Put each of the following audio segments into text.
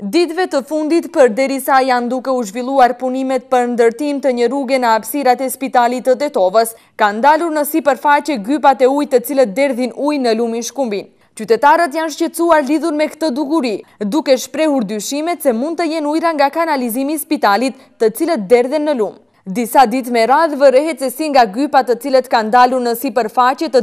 Ditëve të fundit, përderisa janë duke u zhvilluar punimet për ndërtim të një rruge në hapësirat e spitalit të Tetovës, kanë dalur në sipërfaqe gypat e ujit të cilët derdhin ujë në lumin Shkumbin. Qytetarët janë shqetësuar lidhur me këtë dukuri, duke shprehur dyshimet se mund të jenë ujra nga kanalizimi i spitalit të cilët derdhen në lumë. Disa ditë me radhë vërehet se si nga gypat të cilët kanë dalur në sipërfaqe të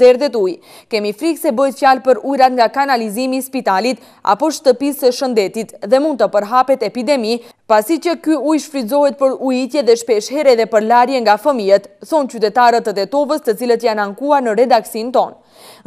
derdhet ujë. Kemi frikë se bëhet fjalë për ujrat nga kanalizimi i spitalit apo shtëpisë së shëndetit dhe mund të përhapet epidemi, pasi që ky ujë shfrytëzohet për ujitje dhe shpesh herë edhe për larje nga fëmijët, thonë qytetarët të Tetovës të cilët janë ankuar në redaksinë tonë.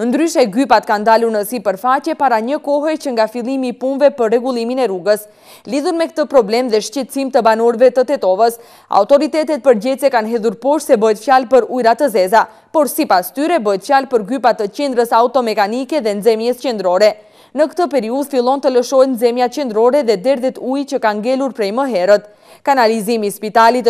Ndryshe, gypat kanë dalur në sipërfaqe para një kohe që nga fillimi i punëve për rregullimin e rrugës. Lidhur me këtë problem dhe shqetësim të banorëve të Tetovës, autoritetet përgjegjëse kanë hedhur poshtë se bëhet fjalë për ujëra të zeza, por sipas tyre bëhet fjalë për gypa të qendrës automekanike dhe nxemjes qendrore. Në këtë periudhë fillon të lëshohet nxemja qendrore dhe derdhet uji që ka ngelur prej më herët. Kanalizimi i spitalit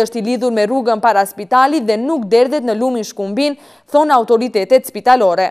është i lidhur me rrugën para spitalit dhe nuk derdhet në lumin Shkumbin, thonë autoritetet spitalore.